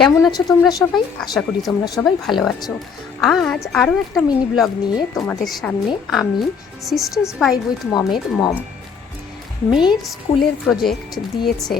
কেমন আছো তোমরা সবাই? আশা করি তোমরা সবাই ভালো আছো। আজ আরও একটা মিনি ব্লগ নিয়ে তোমাদের সামনে আমি সিস্টার্স ভাইব উইথ মমের মম মেয়ের স্কুলের প্রজেক্ট দিয়েছে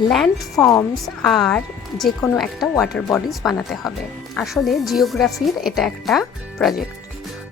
ল্যান্ড ফর্মস আর যে কোনো একটা ওয়াটার বডিজ বানাতে হবে। আসলে জিওগ্রাফির এটা একটা প্রজেক্ট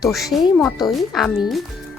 তো সেই মতোই আমি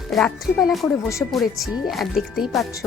রাত্রিবেলা করে বসে পড়েছি, আর দেখতেই পাচ্ছ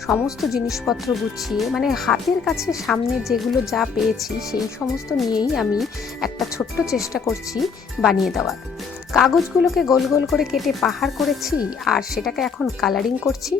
সমস্ত জিনিসপত্র গুছিয়ে মানে হাতের কাছে সামনে যেগুলো যা পেয়েছি, সেই সমস্ত নিয়েই আমি একটা ছোট্ট চেষ্টা করছি বানিয়ে দেওয়ার। কাগজগুলোকে গোল গোল করে কেটে পাহাড় করেছি আর সেটাকে এখন কালারিং করছি।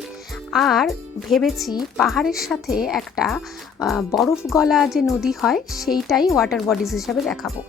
আর ভেবেছি পাহাড়ের সাথে একটা বরফ গলা যে নদী হয় সেইটাই ওয়াটার বডিজ হিসাবে দেখাবো।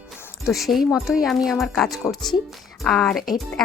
তো সেই মতোই আমি আমার কাজ করছি। আর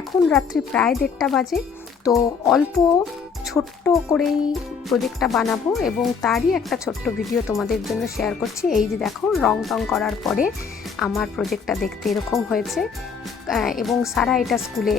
এখন রাত্রি প্রায় দেড়টা বাজে। তো অল্প ছোট্ট করেই প্রজেক্টটা বানাবো এবং তারই একটা ছোট্ট ভিডিও তোমাদের জন্য শেয়ার করছি। এই যে দেখো রং টং করার পরে আমার প্রজেক্টটা দেখতে এরকম হয়েছে। এবং সারা এটা স্কুলে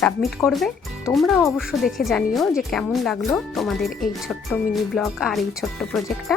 সাবমিট করবে। তোমরা অবশ্য দেখে জানিও যে কেমন লাগল তোমাদের এই ছোট্ট মিনি ব্লগ আর এই ছোট্ট প্রজেক্টটা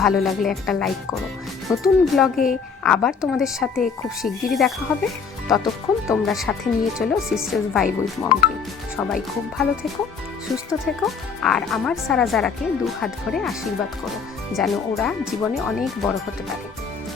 ভালো লাগলে একটা লাইক করো। নতুন ব্লগে আবার তোমাদের সাথে খুব শিগগিরই দেখা হবে। ততক্ষণ তোমরা সাথে নিয়ে চলো সিস্টার্স ভাই উইথ মমকে সবাই খুব ভালো থেকো। সুস্থ থেকো আর আমার সারা যারাকে দু হাত ভরে আশীর্বাদ করো, যেন ওরা জীবনে অনেক বড় হতে পারে।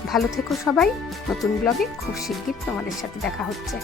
ভালো থেকো সবাই। নতুন ব্লগে খুব শিগগির তোমাদের সাথে দেখা হচ্ছে।